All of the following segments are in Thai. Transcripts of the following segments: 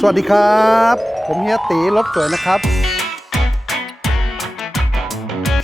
สวัสดีครับ ผมเฮียตีรถสวยนะครับ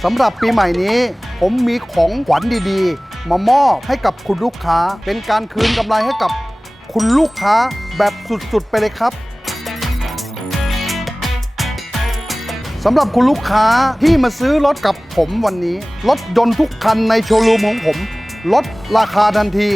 สำหรับปีใหม่นี้ ผมมีของขวัญดีๆ มามอบให้กับคุณลูกค้า เป็นการคืนกำไรให้กับคุณลูกค้าแบบสุดๆไปเลยครับสำหรับคุณลูกค้าที่มาซื้อรถกับผมวันนี้ รถยนต์ทุกคันในโชว์รูมของผม ลดราคาทันที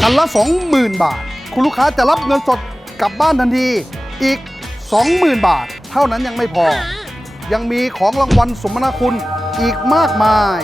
คันละ 20,000 บาท คุณลูกค้าจะรับเงินสด กลับบ้านทันทีอีก 20,000 บาท เท่านั้นยังไม่พอ ยังมีของรางวัลสมนาคุณอีกมากมาย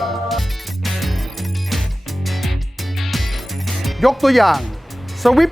ยกตัวอย่างสวิป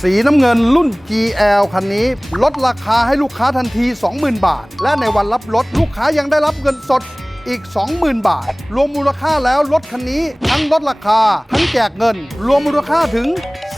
สีน้ำเงินรุ่น GL คันนี้ ลดราคาให้ลูกค้าทันที 20,000 บาท และในวันรับรถลูกค้ายังได้รับเงินสดอีก 20,000 บาท รวมมูลค่าแล้วรถคันนี้ ทั้งลดราคา ทั้งแจกเงิน รวมมูลค่าถึง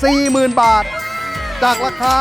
40,000 บาท จากราคา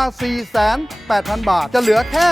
48,000 บาท จะเหลือแค่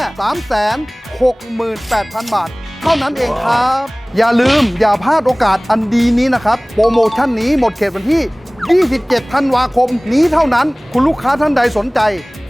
368,000 บาท เท่านั้นเองครับ อย่าลืมอย่าพลาดโอกาสอันดีนี้นะครับ โปรโมชั่นนี้หมดเขตวันที่ 27 ธันวาคมนี้เท่านั้น คุณลูกค้าท่านใดสนใจ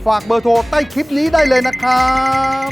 ฝากเบอร์โทรใต้คลิปนี้ได้เลยนะครับ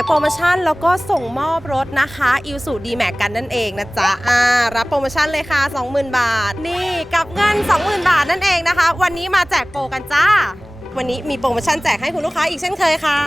กโปรโมชั่นแล้วก็ส่งมอบรถนะคะอิวสูดีแม็กกันนั่นเองนะจ๊ะอ่ารับโปรโมชั่นเลยค่ะ 20,000 บาท นี่กับเงิน 20,000 บาทนั่นเองนะคะ วันนี้มาแจกโปรกันจ้า วันนี้มีโปรโมชั่นแจกให้คุณลูกค้าอีกเช่นเคยค่ะ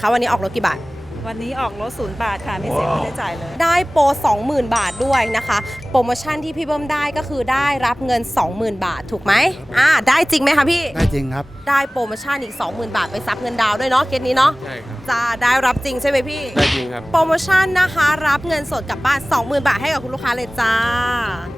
ค่ะวันนี้ออกรถกี่บาท วันนี้ออกรถศูนย์บาทค่ะไม่เสียค่าใช้จ่ายเลย ได้โปร 20,000 บาทด้วยนะคะ โปรโมชั่นที่พี่เบิ้มได้ก็คือได้รับเงิน 20,000 บาทถูกไหมอ่าได้จริงไหมคะพี่ ได้จริงครับ ได้โปรโมชั่นอีก 20,000 บาทไปซับเงินดาวน์ด้วยเนาะเคสนี้เนาะใช่ครับจะได้รับจริงใช่ไหมพี่ ได้จริงครับ โปรโมชั่นนะคะ รับเงินสดกลับบ้าน 20,000 บาทให้กับคุณลูกค้าเลยจ้า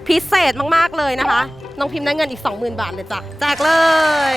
พิเศษมากๆเลยนะคะ น้องพิมพ์ได้เงินอีก 20,000 บาทเลยจ้ะแจกเลย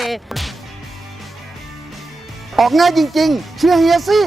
ออกง่ายจริง ๆ เชื่อเฮียสิ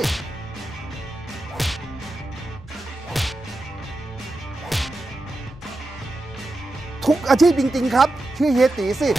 ทุกอาชีพจริง ๆ ครับ ชื่อเฮียตีสิ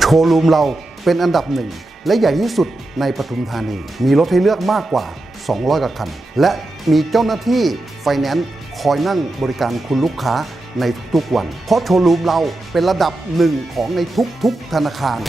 โชว์รูมเราเป็นอันดับหนึ่ง และใหญ่ที่สุดในปทุมธานี มีรถให้เลือกมากกว่า 200 กว่าคัน และมีเจ้าหน้าที่ไฟแนนซ์คอยนั่งบริการคุณลูกค้าในทุกๆวัน เพราะโชว์รูมเราเป็นระดับหนึ่งของในทุกๆธนาคาร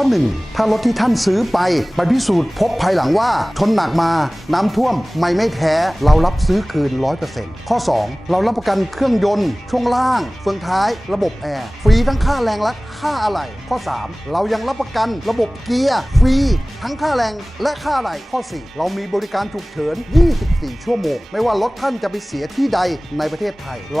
ข้อ 1 ถ้ารถที่ท่านซื้อไปไปพิสูจน์พบภายหลังว่าชนหนักมาน้ำท่วมไม่ไม่แท้เรารับซื้อคืน 100%ข้อ 2 เรารับประกันเครื่องยนต์ ช่วงล่างเฟืองท้าย ระบบแอร์ฟรีทั้งค่าแรงและค่าอะไหล่ข้อ 3 เรายังรับประกันระบบเกียร์ฟรีทั้งค่าแรงและค่าอะไหล่ข้อ 4 เรามีบริการฉุกเฉิน 24 ชั่วโมง ไม่ว่ารถท่านจะไปเสียที่ใดในประเทศไทย เ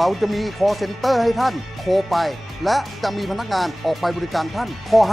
ราจะมี call center ให้ท่านโทรไป และจะมีพนักงานออกไปบริการท่านข้อ 5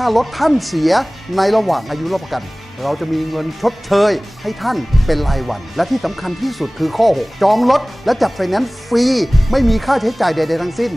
ถ้ารถท่านเสียในระหว่างอายุรับประกัน เราจะมีเงินชดเชยให้ท่านเป็นรายวัน และที่สำคัญที่สุดคือข้อ 6 จองรถและจัดไฟแนนซ์ฟรี ไม่มีค่าใช้จ่ายใดๆทั้งสิ้น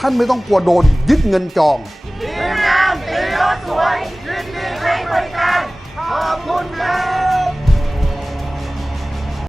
ท่านไม่ต้องกลัวโดนยึดเงินจอง